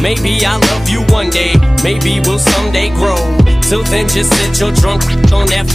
Maybe I'll love you one day, maybe we'll someday grow. Till then, just sit your drunk on that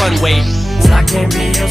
runway. I can't be your